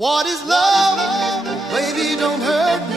What is love? Baby, don't hurt me.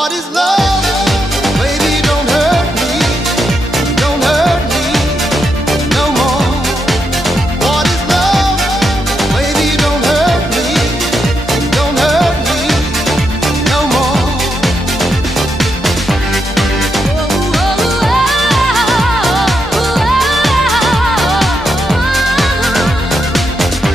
What is love.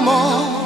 more.